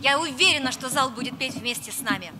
Я уверена, что зал будет петь вместе с нами.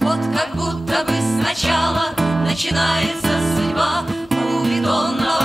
Вот как будто бы сначала начинается судьба у бетонного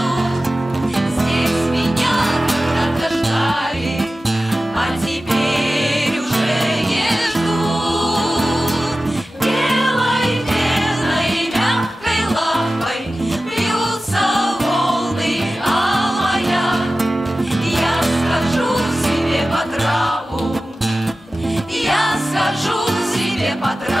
patrão.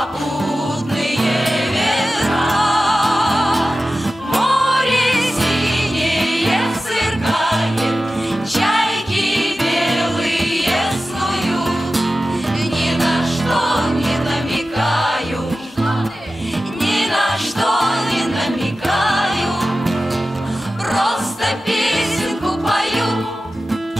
papu.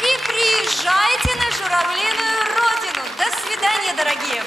И приезжайте на журавлиную родину. До свидания, дорогие.